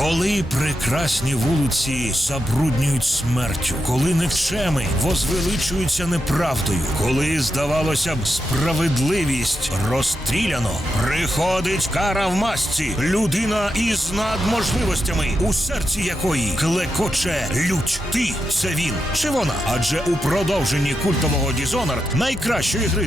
Коли прекрасні вулиці забруднюють смертю, коли никчеми возвеличуються неправдою, коли, здавалося б, справедливість розстріляно, приходить кара в масці, людина із надможливостями, у серці якої клекоче лють. Ти це він чи вона? Адже у продовженні культового Dishonored, найкращої гри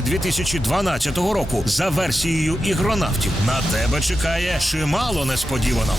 2012 року, за версією ігронавтів, на тебе чекає чимало несподіванок.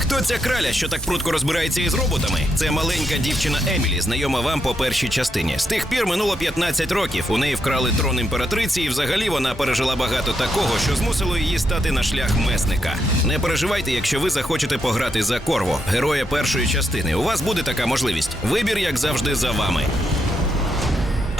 Хто ця краля, що так прудко розбирається із роботами? Це маленька дівчина Емілі, знайома вам по першій частині. З тих пір минуло 15 років. У неї вкрали трон імператриці, і взагалі вона пережила багато такого, що змусило її стати на шлях месника. Не переживайте, якщо ви захочете пограти за Корво, героя першої частини. У вас буде така можливість. Вибір, як завжди, за вами.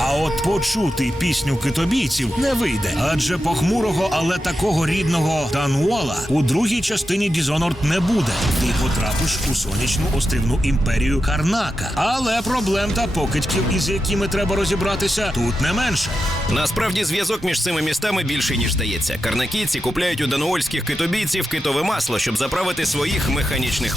А от почути пісню китобійців не вийде, адже похмурого, але такого рідного Дануола у другій частині Dishonored не буде. Ти потрапиш у сонячну острівну імперію Карнака. Але проблем та покидьків, із якими треба розібратися, тут не менше. Насправді зв'язок між цими містами більший ніж здається. Карнакійці купляють у дануольських китобійців китове масло, щоб заправити своїх механічних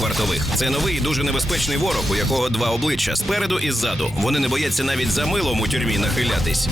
вартових. Це новий і дуже небезпечний ворог, у якого два обличчя спереду і ззаду. Вони не бояться навіть за милом у тюрмі нахилятись.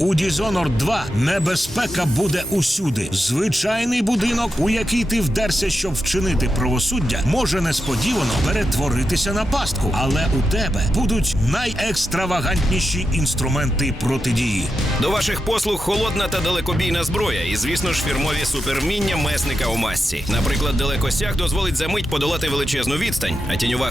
У Dishonored 2 небезпека буде усюди. Звичайний будинок, у який ти вдерся, щоб вчинити правосуддя, може несподівано перетворитися на пастку. Але у тебе будуть найекстравагантніші інструменти протидії. До ваших послуг холодна та далекобійна зброя, і звісно ж фірмові супервміння месника у масці. Наприклад, далекосяг дозволить за мить подолати величезну відстань, а тіньова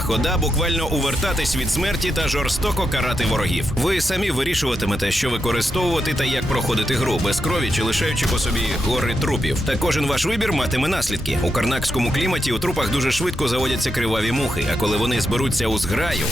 хода буквально увертатись від смерті та жорстоко карати ворогів. Ви самі вирішуватимете, що використовувати та як проходити гру без крові чи лишаючи по собі гори трупів. Та кожен ваш вибір матиме наслідки. У карнакському кліматі у трупах дуже швидко заводяться криваві мухи, а коли вони зберуться у зграю,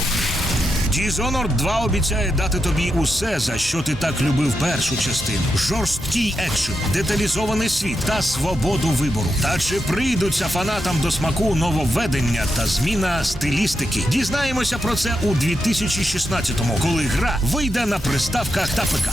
Dishonored 2 обіцяє дати тобі усе, за що ти так любив першу частину: жорсткий екшен, деталізований світ та свободу вибору. Та чи прийдуться фанатам до смаку нововведення та зміна стилістики? Дізнаємося про це у 2016-му, коли гра вийде на приставках та ПК.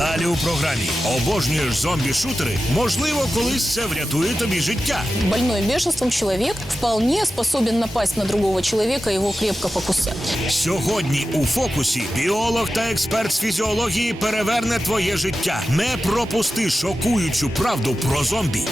Далі у програмі обожнюєш зомбі-шутери? Можливо, колись це врятує тобі життя. Больной бешенством человек вполне способен напасть на другого человека и его крепко покусать. Сьогодні у фокусі біолог та експерт з фізіології переверне твоє життя. Не пропусти шокуючу правду про зомбі.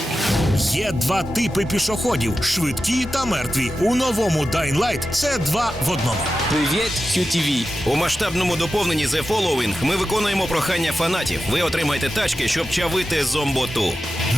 Є два типи пішоходів: швидкі та мертві. У новому Dying Light це два в одному. Привет, QTV. у масштабному доповненні The Following ми виконуємо прохання фанатів. Ви отримаєте тачки, щоб чавити зомботу.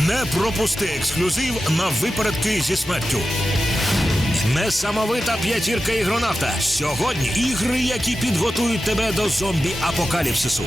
Не пропусти ексклюзив на випередки зі смертю. Несамовита п'ятірка ігронавта. Сьогодні ігри, які підготують тебе до зомбі-апокаліпсису.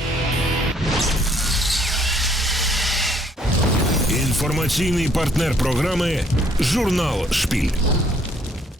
Інформаційний партнер програми Журнал Шпіль.